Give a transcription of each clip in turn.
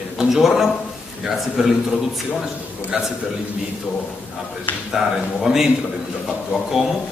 Bene, buongiorno, grazie per l'introduzione, soprattutto grazie per l'invito a presentare nuovamente, l'abbiamo già fatto a Como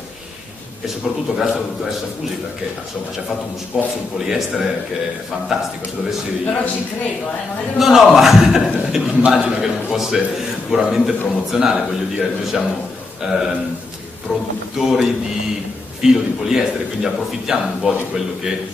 e soprattutto grazie alla dottoressa Fusi perché insomma ci ha fatto uno spot sul poliestere che è fantastico. Se dovessi... Però ci credo, eh? non è No, no, ma immagino che non fosse puramente promozionale, voglio dire, noi siamo ehm, produttori di filo di poliestere, quindi approfittiamo un po' di quello che è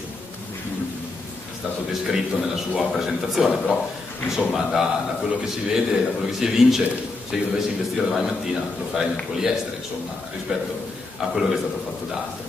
stato descritto nella sua presentazione, però insomma da, da, quello che si vede, da quello che si evince, se io dovessi investire domani mattina lo farei nel poliestere, insomma, rispetto a quello che è stato fatto da altri.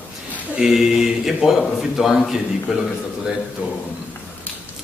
E, e poi approfitto anche di quello che è stato detto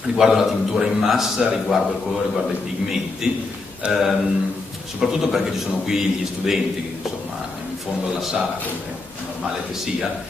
riguardo la tintura in massa, riguardo il colore, riguardo i pigmenti, ehm, soprattutto perché ci sono qui gli studenti, insomma, in fondo alla sala, come è normale che sia.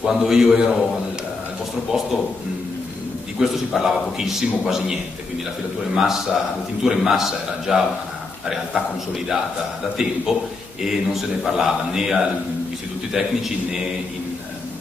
Quando io ero al, al vostro posto mh, questo si parlava pochissimo, quasi niente, quindi la filatura in massa, la tintura in massa era già una realtà consolidata da tempo e non se ne parlava né agli istituti tecnici né in,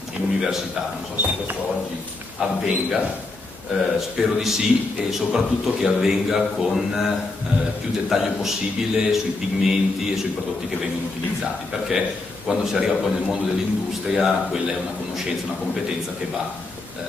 in università. Non so se questo oggi avvenga, eh, spero di sì e soprattutto che avvenga con eh, più dettaglio possibile sui pigmenti e sui prodotti che vengono utilizzati, perché quando si arriva poi nel mondo dell'industria quella è una conoscenza, una competenza che va eh,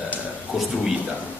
costruita.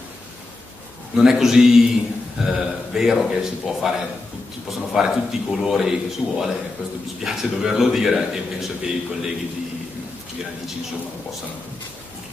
Non è così eh, vero che si, fare, si, possono fare tutti i colori che si vuole, questo mi spiace doverlo dire e penso che i colleghi di, di insomma, lo possano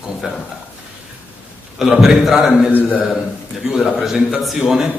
confermare. Allora, per entrare nel, nel vivo della presentazione,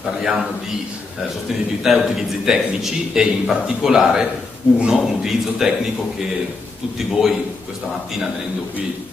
parliamo di eh, sostenibilità e utilizzi tecnici e in particolare uno, un utilizzo tecnico che tutti voi questa mattina venendo qui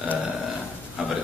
eh,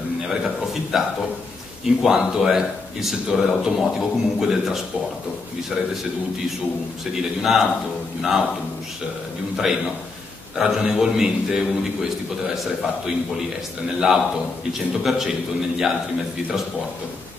ne avrete approfittato in quanto è il settore dell'automotivo, comunque del trasporto. Vi sarete seduti su un sedile di un'auto, di un autobus, eh, di un treno ragionevolmente uno di questi poteva essere fatto in poliestere, nell'auto il 100%, negli altri mezzi di trasporto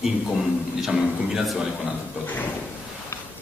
in, com, diciamo, in combinazione con altri prodotti.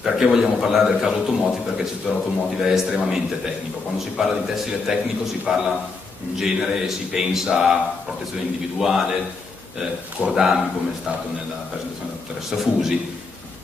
Perché vogliamo parlare del caso automotive? Perché il settore automotive è estremamente tecnico. Quando si parla di tessile tecnico si parla in genere si pensa a protezione individuale, eh, cordami come è stato nella presentazione della dottoressa Fusi,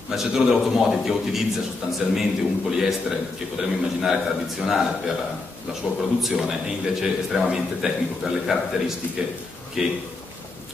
ma il settore dell'automotive che utilizza sostanzialmente un poliestere che potremmo immaginare tradizionale per la sua produzione è invece estremamente tecnico per le caratteristiche che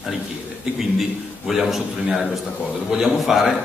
richiede e quindi vogliamo sottolineare questa cosa. Lo vogliamo fare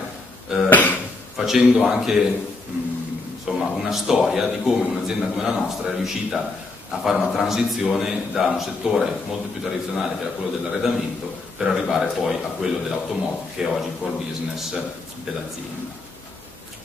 eh, facendo anche mh, insomma, una storia di come un'azienda come la nostra è riuscita a fare una transizione da un settore molto più tradizionale che era quello dell'arredamento per arrivare poi a quello dell'automotive che è oggi il core business dell'azienda.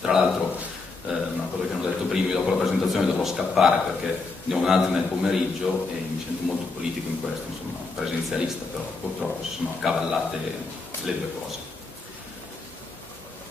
Tra l'altro eh, una cosa che non ho detto prima, dopo la presentazione dovrò scappare perché ne ho un'altra nel pomeriggio e mi sento molto politico in questo, insomma presenzialista, però purtroppo si sono accavallate le due cose.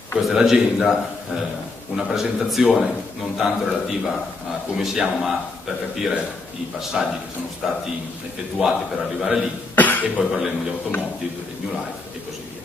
Questa è l'agenda, eh, una presentazione non tanto relativa a come siamo, ma per capire i passaggi che sono stati effettuati per arrivare lì e poi parleremo di automotive, di New Life e così via.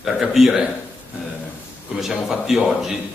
Per capire eh, come siamo fatti oggi,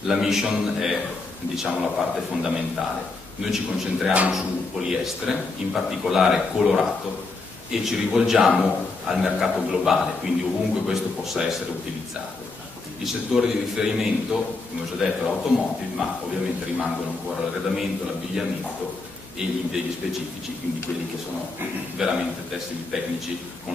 la mission è diciamo, la parte fondamentale. Noi ci concentriamo su poliestere, in particolare colorato, e ci rivolgiamo al mercato globale, quindi ovunque questo possa essere utilizzato. Il settore di riferimento, come ho già detto, è l'automotive, ma ovviamente rimangono ancora l'arredamento, l'abbigliamento e gli impieghi specifici, quindi quelli che sono veramente tessili tecnici con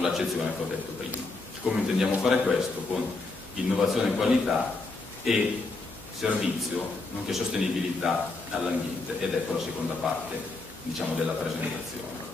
l'accezione che ho detto prima. Come intendiamo fare questo? Con innovazione e qualità e servizio, nonché sostenibilità all'ambiente ed ecco la seconda parte diciamo, della presentazione.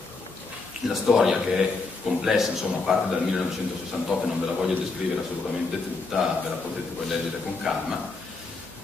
La storia che è complessa, insomma, parte dal 1968 non ve la voglio descrivere assolutamente tutta, ve la potete poi leggere con calma.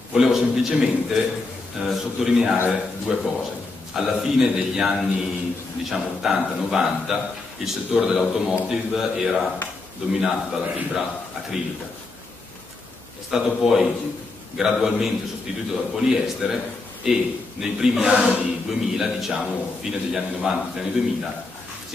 Volevo semplicemente eh, sottolineare due cose. Alla fine degli anni diciamo, 80-90 il settore dell'automotive era dominato dalla fibra acrilica. È stato poi gradualmente sostituito dal poliestere e nei primi anni 2000, diciamo fine degli anni 90 anni 2000,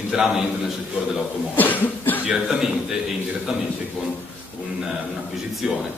entrava nel settore dell'automobile, direttamente e indirettamente con un, un'acquisizione,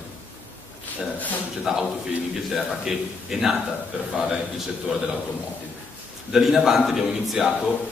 eh, la società Autofil in Inghilterra che è nata per fare il settore dell'automobile. Da lì in avanti abbiamo iniziato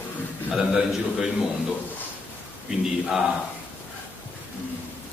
ad andare in giro per il mondo, quindi a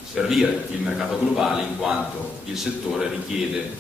servire il mercato globale in quanto il settore richiede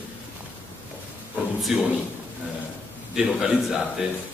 produzioni eh, delocalizzate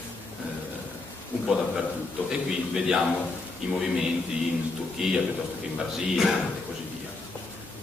un po' dappertutto e qui vediamo i movimenti in Turchia piuttosto che in Brasile e così via.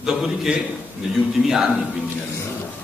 Dopodiché negli ultimi anni, quindi nel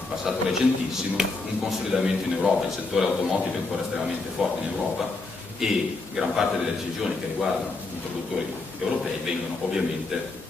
passato recentissimo, un consolidamento in Europa, il settore automotive è ancora estremamente forte in Europa e gran parte delle decisioni che riguardano i produttori europei vengono ovviamente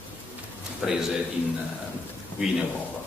prese in, qui in Europa.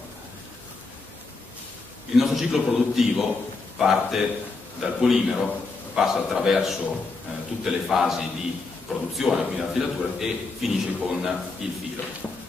Il nostro ciclo produttivo parte dal polimero, passa attraverso eh, tutte le fasi di produzione, quindi la filatura, e finisce con il filo.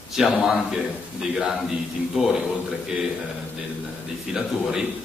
Siamo anche dei grandi tintori, oltre che eh, del, dei filatori,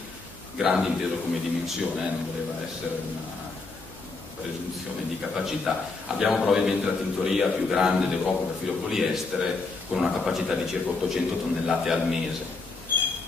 grandi inteso come dimensione, eh, non voleva essere una presunzione di capacità. Abbiamo probabilmente la tintoria più grande d'Europa per filo poliestere, con una capacità di circa 800 tonnellate al mese.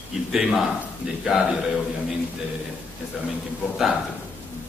Il tema dei carrier è ovviamente estremamente importante,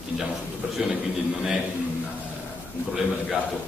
tingiamo sotto pressione, quindi non è un, un problema legato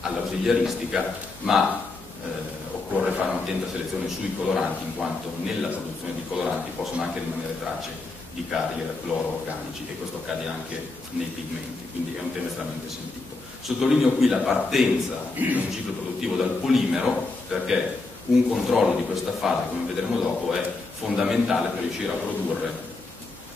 all'ausiliaristica, ma eh, occorre fare un'attenta selezione sui coloranti, in quanto nella produzione di coloranti possono anche rimanere tracce di carrier cloro-organici e questo accade anche nei pigmenti, quindi è un tema estremamente sentito. Sottolineo qui la partenza del ciclo produttivo dal polimero perché un controllo di questa fase, come vedremo dopo, è fondamentale per riuscire a produrre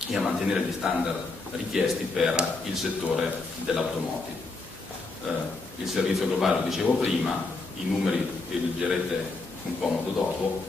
e a mantenere gli standard richiesti per il settore dell'automotive. Eh, il servizio globale, lo dicevo prima, i numeri li leggerete con comodo dopo,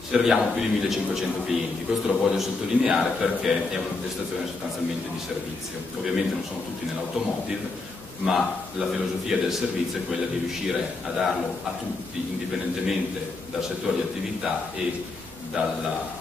serviamo più di 1500 clienti, questo lo voglio sottolineare perché è una prestazione sostanzialmente di servizio. Ovviamente non sono tutti nell'automotive, ma la filosofia del servizio è quella di riuscire a darlo a tutti, indipendentemente dal settore di attività e dalla,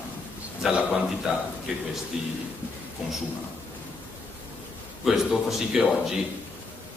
dalla quantità che questi consumano. Questo fa sì che oggi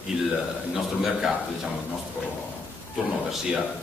il, il nostro mercato, diciamo, il nostro turnover sia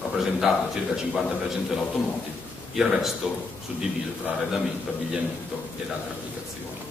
rappresentato circa il 50% dell'automotive, il resto suddiviso tra arredamento, abbigliamento ed altre applicazioni.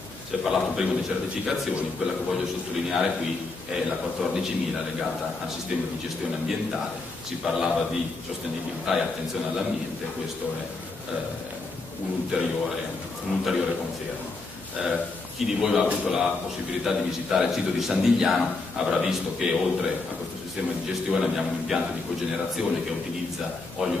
Si è parlato prima di certificazioni, quella che voglio sottolineare qui è la 14.000 legata al sistema di gestione ambientale, si parlava di sostenibilità e attenzione all'ambiente, questo è eh, un, ulteriore, un, ulteriore, conferma. Eh, chi di voi ha avuto la possibilità di visitare il sito di Sandigliano avrà visto che oltre a questo sistema di gestione abbiamo un impianto di cogenerazione che utilizza olio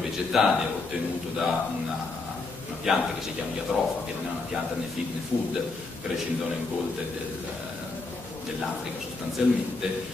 vegetale ottenuto da una, una pianta che si chiama iatrofa, che non è una pianta né feed né food, cresce in zone incolte del, dell'Africa sostanzialmente,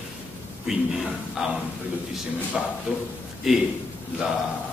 quindi ha un ridottissimo impatto e la,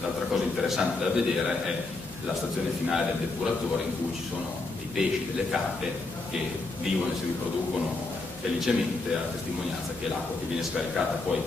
l'altra cosa interessante da vedere è la stazione finale del depuratore in cui ci sono dei pesci, delle carpe che vivono e si riproducono felicemente a testimonianza che l'acqua che viene scaricata poi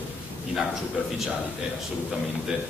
in acque superficiali è assolutamente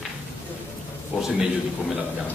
forse meglio di come l'abbiamo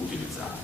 utilizzata.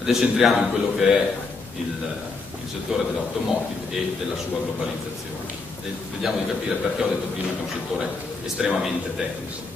Adesso entriamo in quello che è il, il settore dell'automotive e della sua globalizzazione. E vediamo di capire perché ho detto prima che è un settore estremamente tecnico.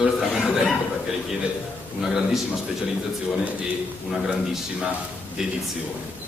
Settore estremamente tecnico perché richiede una grandissima specializzazione e una grandissima dedizione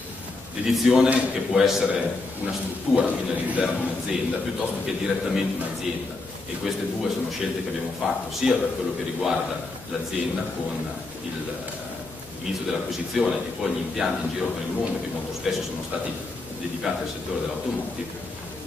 L'edizione che può essere una struttura, quindi all'interno di un'azienda, piuttosto che direttamente un'azienda. E queste due sono scelte che abbiamo fatto sia per quello che riguarda l'azienda con l'inizio dell'acquisizione e poi gli impianti in giro per il mondo che molto spesso sono stati dedicati al settore dell'automotive,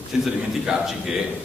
senza dimenticarci che eh,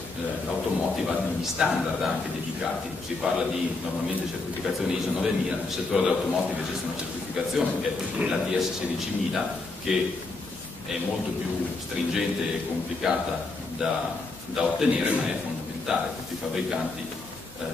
l'automotive ha degli standard anche dedicati, si parla di normalmente certificazione ISO 9000, nel settore dell'automotive esiste una certificazione che è la TS 16000 che è molto più stringente e complicata da, da ottenere, ma è fondamentale, tutti i fabbricanti eh,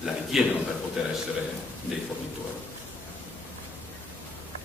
la richiedono per poter essere dei fornitori.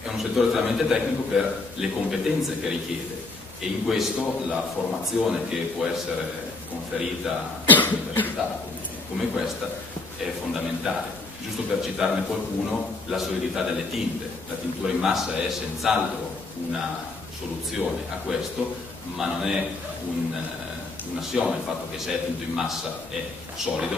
È un settore estremamente tecnico per le competenze che richiede e in questo la formazione che può essere conferita a un'università come, come questa è fondamentale. Giusto per citarne qualcuno, la solidità delle tinte. La tintura in massa è senz'altro una soluzione a questo, ma non è un, eh, un assioma il fatto che se è tinto in massa è solido,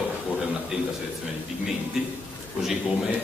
occorre un'attenta selezione di pigmenti, così come eh,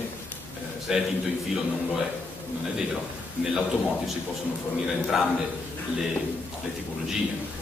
se è tinto in filo non lo è, non è vero, nell'automotive si possono fornire entrambe le, le tipologie.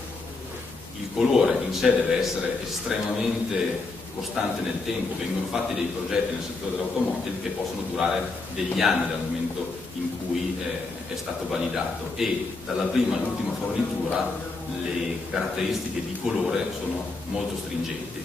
il colore in sé deve essere estremamente costante nel tempo, vengono fatti dei progetti nel settore dell'automotive che possono durare degli anni dal momento in cui eh, è stato validato e dalla prima all'ultima fornitura le caratteristiche di colore sono molto stringenti.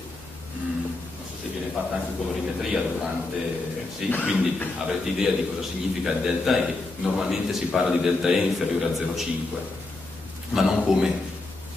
Mm, non so se viene fatta anche colorimetria durante, sì, quindi avrete idea di cosa significa il delta E, normalmente si parla di delta E inferiore a 0,5, ma non come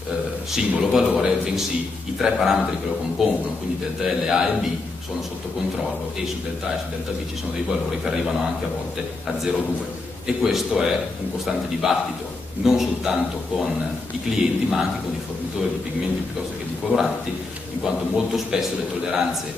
eh, singolo valore, bensì i tre parametri che lo compongono, quindi delta L, A e B, sono sotto controllo e su delta A e su delta B ci sono dei valori che arrivano anche a volte a 0,2 e questo è un costante dibattito non soltanto con i clienti ma anche con i fornitori di pigmenti piuttosto che di coloranti in quanto molto spesso le tolleranze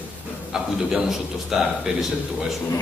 a cui dobbiamo sottostare per il settore sono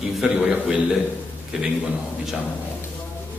inferiori a quelle che vengono diciamo,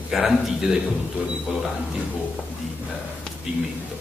garantite dai produttori di coloranti o di eh, pigmento.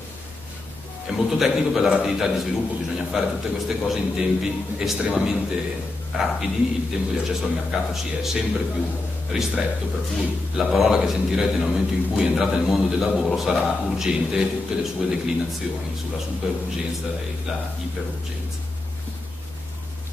È molto tecnico per la rapidità di sviluppo, bisogna fare tutte queste cose in tempi estremamente rapidi, il tempo di accesso al mercato si è sempre più ristretto, per cui la parola che sentirete nel momento in cui entrate nel mondo del lavoro sarà urgente e tutte le sue declinazioni sulla superurgenza e la iperurgenza.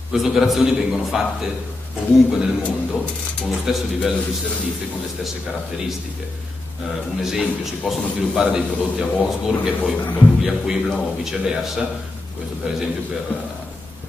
Queste operazioni vengono fatte ovunque nel mondo con lo stesso livello di servizio e con le stesse caratteristiche eh, un esempio, si possono sviluppare dei prodotti a Wolfsburg e poi produrli a Puebla o viceversa, questo per esempio per,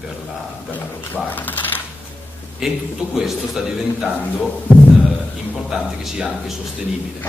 per, la, per la Volkswagen. E tutto questo sta diventando eh, importante che sia anche sostenibile.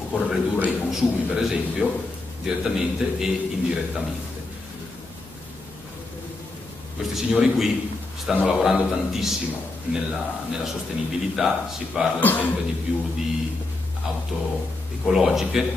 Occorre ridurre i consumi, per esempio, direttamente e indirettamente. Questi signori qui stanno lavorando tantissimo nella, nella sostenibilità, si parla sempre di più di auto ecologiche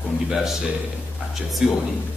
con diverse accezioni.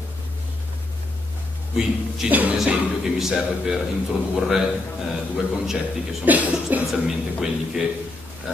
Qui cito un esempio che mi serve per introdurre eh, due concetti che sono sostanzialmente quelli che eh,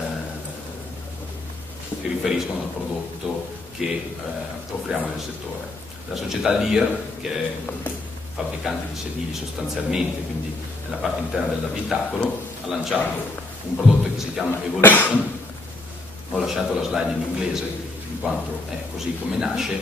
si riferiscono al prodotto che eh, offriamo nel settore. La società Lear, che è fabbricante di sedili sostanzialmente, quindi nella parte interna dell'abitacolo, ha lanciato un prodotto che si chiama Evolution, ho lasciato la slide in inglese in quanto è così come nasce,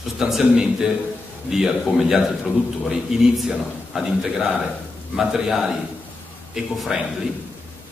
sostanzialmente Lear come gli altri produttori iniziano ad integrare materiali eco-friendly,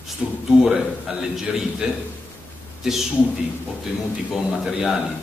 strutture alleggerite, tessuti ottenuti con materiali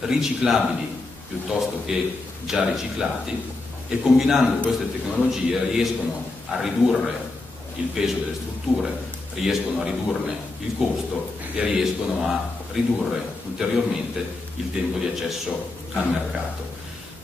riciclabili piuttosto che già riciclati e combinando queste tecnologie riescono a ridurre il peso delle strutture, riescono a ridurne il costo e riescono a ridurre ulteriormente il tempo di accesso al mercato.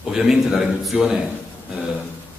Ovviamente la riduzione eh,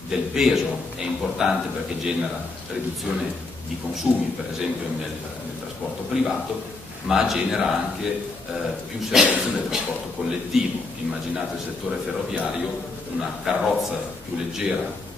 del peso è importante perché genera riduzione di consumi, per esempio nel, nel trasporto privato, ma genera anche eh, più servizio nel trasporto collettivo. Immaginate il settore ferroviario, una carrozza più leggera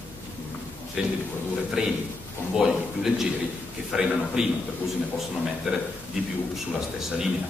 tende di produrre treni convogli più leggeri che frenano prima, per cui se ne possono mettere di più sulla stessa linea.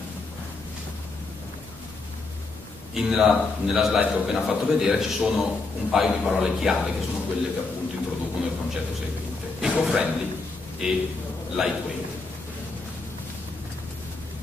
La, nella slide che ho appena fatto vedere ci sono un paio di parole chiave che sono quelle che appunto introducono il concetto seguente, eco-friendly e lightweight.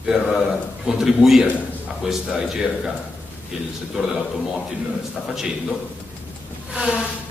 Per contribuire a questa ricerca che il settore dell'automotive sta facendo,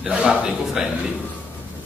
nella parte eco-friendly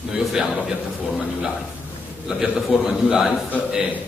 noi offriamo la piattaforma New Life. La piattaforma New Life è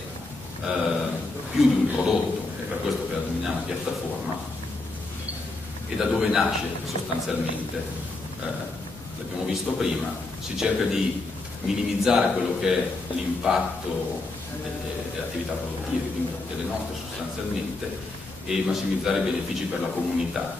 eh, più di un prodotto, è per questo che la dominiamo piattaforma, e da dove nasce sostanzialmente, eh, l'abbiamo visto prima, si cerca di minimizzare quello che è l'impatto delle, delle attività produttive, quindi delle nostre sostanzialmente, e massimizzare i benefici per la comunità.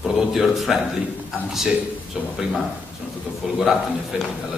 Prodotti earth friendly, anche se insomma, prima sono stato folgorato in effetti dalla,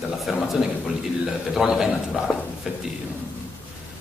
dall'affermazione che il petrolio è naturale, in effetti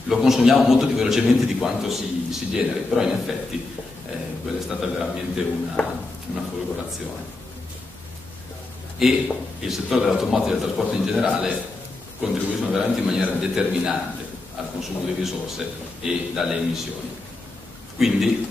lo consumiamo molto più velocemente di quanto si, si generi, però in effetti eh, quella è stata veramente una, una folgorazione. E il settore dell'automotive e del trasporto in generale contribuiscono veramente in maniera determinante al consumo di risorse e dalle emissioni. Quindi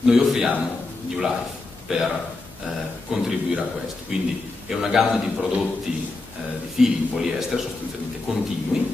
noi offriamo New Life per eh, contribuire a questo. Quindi è una gamma di prodotti eh, di fili in poliestere sostanzialmente continui,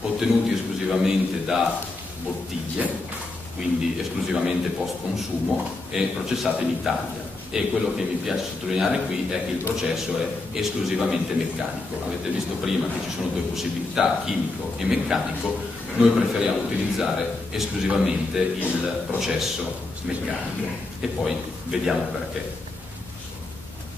ottenuti esclusivamente da bottiglie quindi esclusivamente post consumo e processate in Italia. E quello che mi piace sottolineare qui è che il processo è esclusivamente meccanico. Avete visto prima che ci sono due possibilità, chimico e meccanico, noi preferiamo utilizzare esclusivamente il processo meccanico e poi vediamo perché.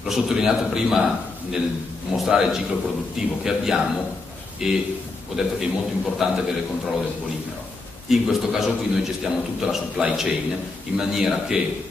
L'ho sottolineato prima nel mostrare il ciclo produttivo che abbiamo e ho detto che è molto importante avere il controllo del polimero. In questo caso qui noi gestiamo tutta la supply chain in maniera che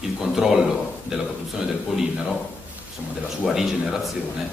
il controllo della produzione del polimero, insomma della sua rigenerazione,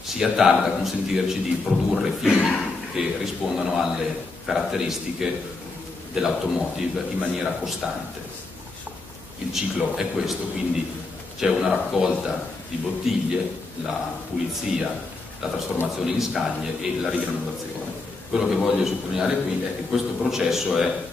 sia tale da consentirci di produrre fili che rispondano alle caratteristiche dell'automotive in maniera costante. Il ciclo è questo, quindi c'è una raccolta di bottiglie, la pulizia, la trasformazione in scaglie e la rigranulazione. Quello che voglio sottolineare qui è che questo processo è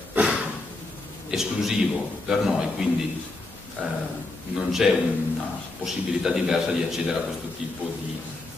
esclusivo per noi, quindi eh, non c'è una possibilità diversa di accedere a questo tipo di,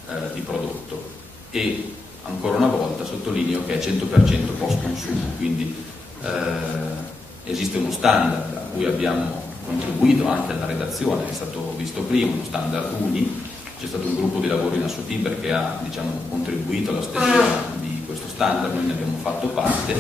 eh, di prodotto. E ancora una volta sottolineo che è 100% post consumo, quindi eh, esiste uno standard a cui abbiamo contribuito anche alla redazione, è stato visto prima, uno standard UNI, c'è stato un gruppo di lavoro in Assofiber che ha diciamo, contribuito alla stesura di questo standard, noi ne abbiamo fatto parte,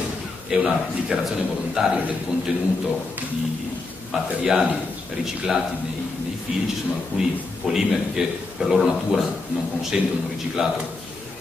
è una dichiarazione volontaria del contenuto di materiali riciclati nei, nei fili, ci sono alcuni polimeri che per loro natura non consentono un riciclato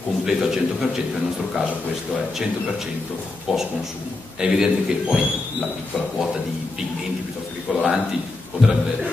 completo al 100%, nel nostro caso questo è 100% post consumo. È evidente che poi la piccola quota di pigmenti piuttosto che coloranti potrebbe eh,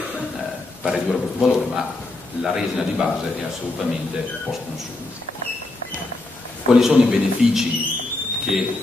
far ridurre questo valore, ma la resina di base è assolutamente post consumo. Quali sono i benefici che eh,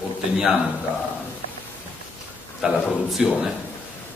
otteniamo da, dalla produzione?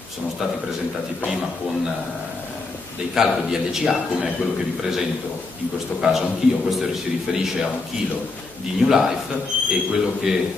Sono stati presentati prima con eh, dei calcoli di LCA, come è quello che vi presento in questo caso anch'io, questo si riferisce a un chilo di New Life e quello che eh,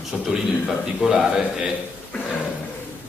sottolineo in particolare è eh,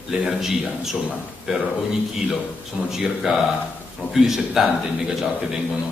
l'energia, insomma per ogni chilo. Sono circa sono più di 70 i megajoule che vengono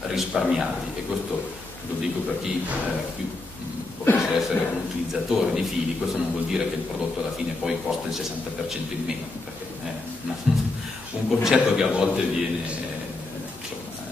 risparmiati e questo lo dico per chi eh, qui potesse essere un utilizzatore di fili, questo non vuol dire che il prodotto alla fine poi costa il 60% in meno, perché è una, un concetto che a volte viene,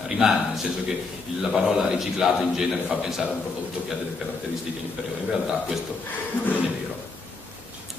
rimane, nel senso che la parola riciclato in genere fa pensare a un prodotto che ha delle caratteristiche inferiori, in realtà questo non è vero.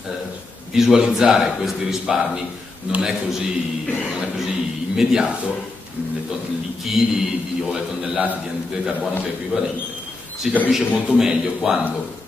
Eh, visualizzare questi risparmi non è così, non è così immediato, i chili o le tonnellate di anidride carbonica equivalente, si capisce molto meglio quando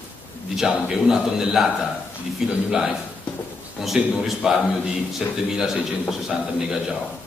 diciamo che una tonnellata di filo New Life consente un risparmio di 7660 megajoule.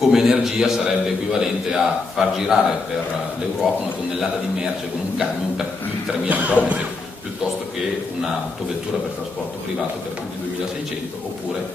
Come energia sarebbe equivalente a far girare per l'Europa una tonnellata di merce con un camion per più di 3000 km piuttosto che un'autovettura per trasporto privato per più di 2600 oppure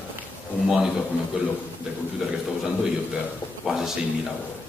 un monitor come quello del computer che sto usando io per quasi 6.000 ore.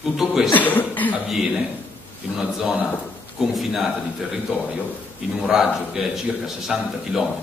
Tutto questo avviene in una zona confinata di territorio, in un raggio che è circa 60 km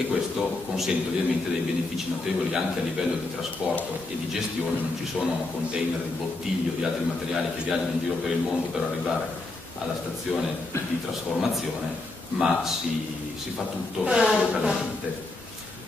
e questo consente ovviamente dei benefici notevoli anche a livello di trasporto e di gestione, non ci sono container di bottiglie o di altri materiali che viaggiano in giro per il mondo per arrivare alla stazione di trasformazione, ma si, si fa tutto localmente.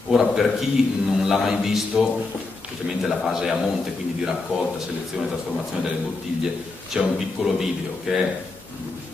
Ora, per chi non l'ha mai visto, specialmente la fase a monte, quindi di raccolta, selezione e trasformazione delle bottiglie, c'è un piccolo video che è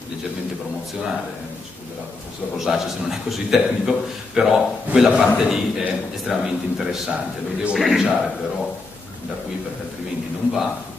leggermente promozionale, Rosacci se non è così tecnico, però quella parte lì è estremamente interessante, lo devo lanciare però da qui perché altrimenti non va.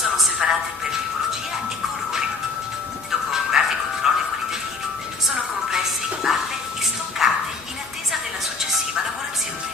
Sono separate per tipologia e colore. Dopo accurati controlli qualitativi, sono compresse in valle e stoccate in attesa della successiva lavorazione.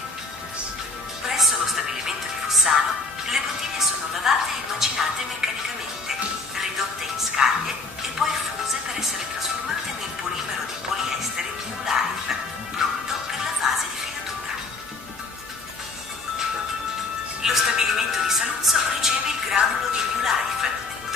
Presso lo stabilimento di Fossano, le bottiglie sono lavate e macinate meccanicamente, ridotte in scaglie e poi fuse per essere trasformate nel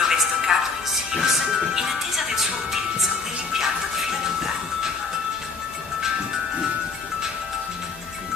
dove è stoccato in silos in attesa del suo utilizzo nell'impianto di filatura.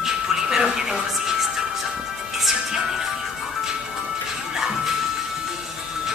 Il polimero viene così estruso e si ottiene il filo continuo New Life.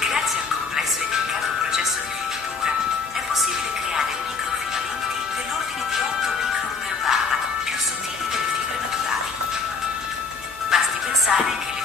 Grazie al complesso e delicato processo di filatura è possibile creare microfilamenti dell'ordine di 8 micron per palla, più sottili delle fibre naturali. Basti pensare che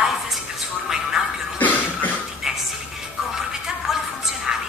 Life si trasforma in un ampio numero di prodotti tessili con proprietà polifunzionali,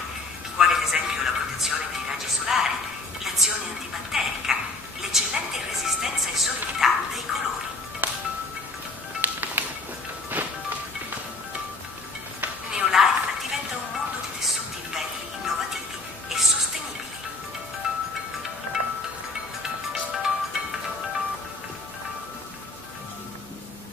quali ad esempio la protezione dai raggi solari, l'azione antibatterica, l'eccellente resistenza e solidità dei colori.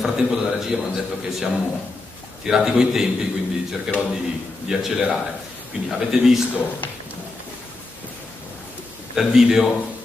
Frattempo dalla regia mi hanno detto che siamo tirati coi tempi, quindi cercherò di, di accelerare. Quindi avete visto dal video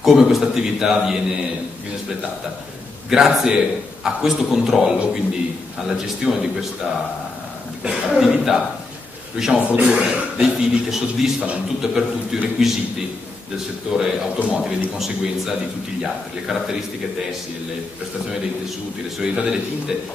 come questa attività viene, viene espletata. Grazie a questo controllo, quindi alla gestione di questa, di questa attività, riusciamo a produrre dei fili che soddisfano in tutto e per tutto i requisiti del settore automotive e di conseguenza di tutti gli altri, le caratteristiche tessili, le prestazioni dei tessuti, le solidità delle tinte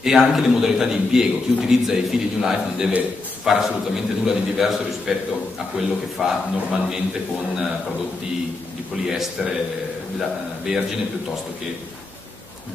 e anche le modalità di impiego. Chi utilizza i fili New Life non deve fare assolutamente nulla di diverso rispetto a quello che fa normalmente con eh, prodotti di poliestere eh, vergine piuttosto che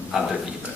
altre fibre.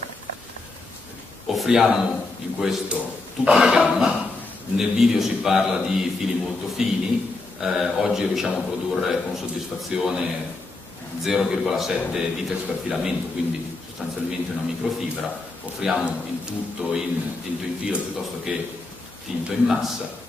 Offriamo in questo tutta la gamma, nel video si parla di fili molto fini, eh, oggi riusciamo a produrre con soddisfazione 0,7 ditex per filamento, quindi sostanzialmente una microfibra, offriamo il tutto in tinto in filo piuttosto che tinto in massa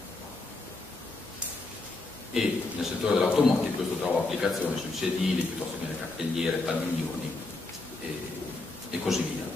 e nel settore dell'automotive questo trova applicazione sui sedili piuttosto che nelle cappelliere, padiglioni e, e così via.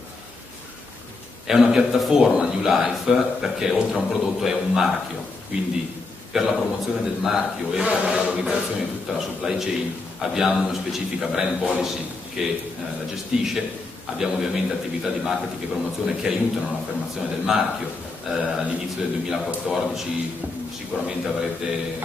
È una piattaforma New Life perché oltre a un prodotto è un marchio, quindi per la promozione del marchio e per la valorizzazione di tutta la supply chain abbiamo una specifica brand policy che eh, la gestisce, abbiamo ovviamente attività di marketing e promozione che aiutano l'affermazione del marchio. Eh, all'inizio del 2014 sicuramente avrete eh,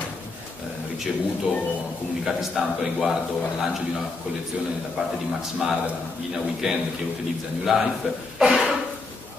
ricevuto comunicati stampa riguardo al lancio di una collezione da parte di Max Mara della linea Weekend che utilizza New Life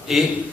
e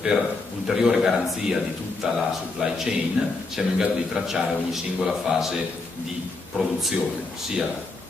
per ulteriore garanzia di tutta la supply chain siamo in grado di tracciare ogni singola fase di produzione, sia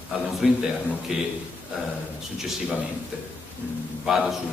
al nostro interno che eh, successivamente. Mm, Vado sul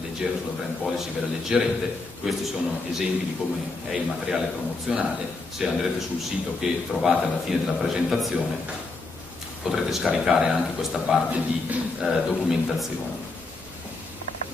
leggero, sulla brand policy, ve la leggerete, questi sono esempi di come è il materiale promozionale, se andrete sul sito che trovate alla fine della presentazione potrete scaricare anche questa parte di eh, documentazione.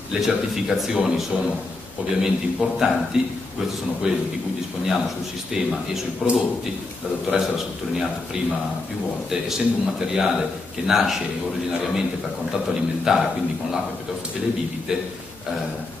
Le certificazioni sono ovviamente importanti, queste sono quelle di cui disponiamo sul sistema e sui prodotti, la dottoressa l'ha sottolineato prima più volte, essendo un materiale che nasce originariamente per contatto alimentare, quindi con l'acqua piuttosto che le bibite, eh,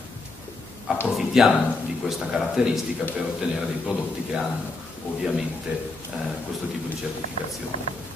approfittiamo di questa caratteristica per ottenere dei prodotti che hanno ovviamente eh, questo tipo di certificazione.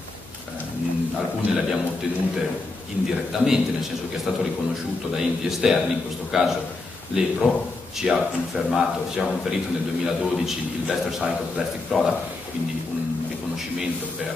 eh, alcune le abbiamo ottenute indirettamente, nel senso che è stato riconosciuto da enti esterni, in questo caso l'EPRO ci ha confermato, ci ha conferito nel 2012 il Best Recycled Plastic Product, quindi un riconoscimento per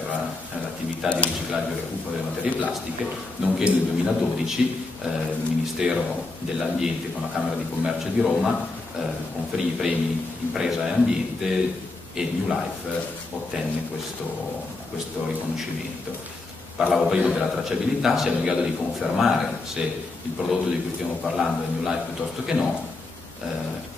eh, l'attività di riciclaggio e recupero delle materie plastiche, nonché nel 2012 eh, il Ministero dell'Ambiente con la Camera di Commercio di Roma eh, conferì i premi Impresa e Ambiente e New Life ottenne questo, questo riconoscimento. Parlavo prima della tracciabilità, siamo in grado di confermare se il prodotto di cui stiamo parlando è New Life piuttosto che no, eh,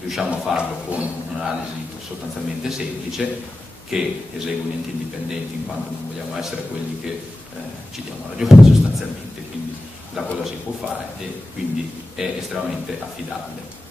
riusciamo a farlo con un'analisi sostanzialmente semplice che esegue enti indipendenti in quanto non vogliamo essere quelli che eh, ci diamo ragione sostanzialmente, quindi la cosa si può fare e quindi è estremamente affidabile.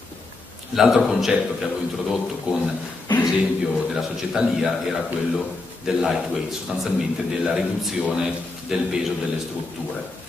L'altro concetto che avevo introdotto con l'esempio della società LIA era quello del lightweight, sostanzialmente della riduzione del peso delle strutture.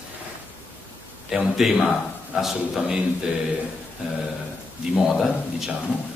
È un tema assolutamente eh, di moda, diciamo.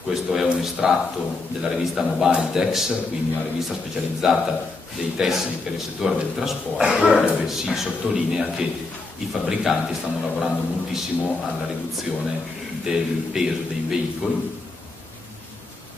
Questo è un estratto della rivista Mobile Tex, quindi una rivista specializzata dei tessili per il settore del trasporto, dove si sottolinea che i fabbricanti stanno lavorando moltissimo alla riduzione del peso dei veicoli,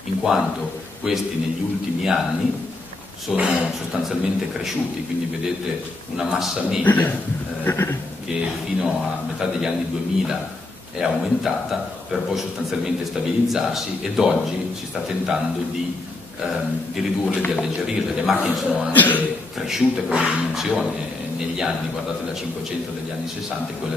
in quanto questi negli ultimi anni sono sostanzialmente cresciuti, quindi vedete una massa media eh, che fino a metà degli anni 2000 è aumentata per poi sostanzialmente stabilizzarsi ed oggi si sta tentando di, ehm, di ridurle, di alleggerirle. Le macchine sono anche cresciute come dimensione negli anni, guardate la 500 degli anni 60 e quella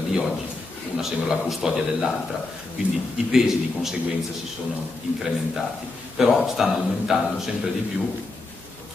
di oggi, una sembra la custodia dell'altra, quindi i pesi di conseguenza si sono incrementati, però stanno aumentando sempre di più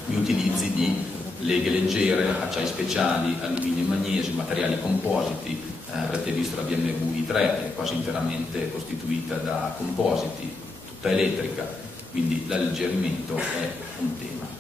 gli utilizzi di leghe leggere, acciai speciali, alluminio e magnesio, materiali compositi, eh, avrete visto la BMW i3 è quasi interamente costituita da compositi, tutta elettrica, quindi l'alleggerimento è un tema.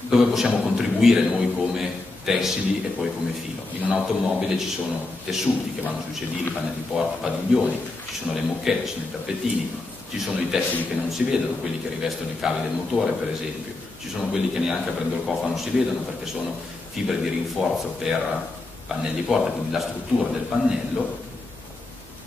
Dove possiamo contribuire noi come tessili e poi come filo? In un'automobile ci sono tessuti che vanno sui sedili, pannelli porta, padiglioni, ci sono le moquette, ci sono i tappetini, ci sono i tessili che non si vedono, quelli che rivestono i cavi del motore per esempio, ci sono quelli che neanche aprendo il cofano si vedono perché sono fibre di rinforzo per pannelli porta, quindi la struttura del pannello.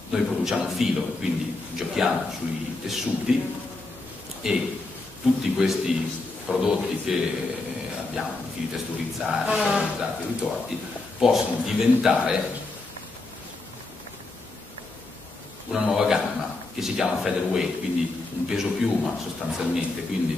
Noi produciamo filo, quindi giochiamo sui tessuti e tutti questi prodotti che abbiamo, fili testurizzati, stabilizzati, ritorti, possono diventare una nuova gamma che si chiama featherweight, quindi un peso piuma sostanzialmente, quindi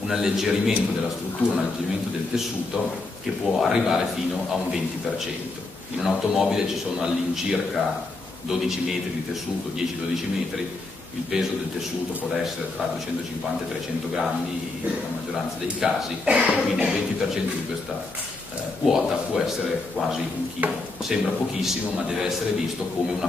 un alleggerimento della struttura, un alleggerimento del tessuto che può arrivare fino a un 20%. In un'automobile ci sono all'incirca 12 metri di tessuto, 10-12 metri, il peso del tessuto può essere tra 250 e 300 grammi nella maggioranza dei casi, quindi il 20% di questa eh, quota può essere quasi un chilo. Sembra pochissimo, ma deve essere visto come una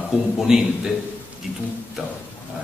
componente di tutta,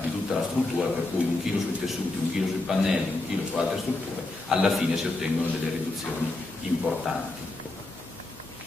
di tutta la struttura, per cui un chilo sui tessuti, un chilo sui pannelli, un chilo su altre strutture, alla fine si ottengono delle riduzioni importanti.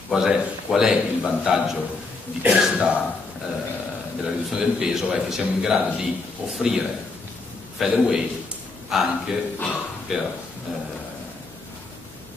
È, qual è il vantaggio questa, eh, della riduzione del peso? È che siamo in grado di offrire featherweight anche per eh,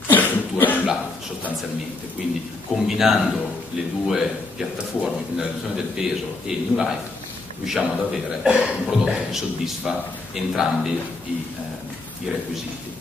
struttura anulare sostanzialmente, quindi combinando le due piattaforme, quindi la riduzione del peso e il New Life, riusciamo ad avere un prodotto che soddisfa entrambi i, eh, i requisiti.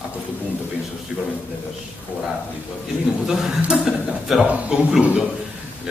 A questo punto penso sicuramente di aver sforato di qualche minuto, però concludo eh,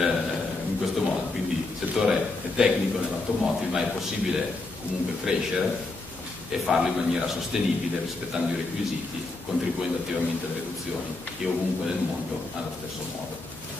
in questo modo. Quindi il settore è tecnico nell'automotive, ma è possibile comunque crescere e farlo in maniera sostenibile rispettando i requisiti, contribuendo attivamente alle riduzioni e ovunque nel mondo allo stesso modo.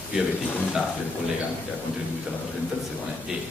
Qui avete i contatti del collega che ha contribuito alla presentazione e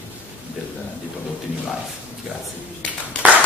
del, dei prodotti New Life. Grazie.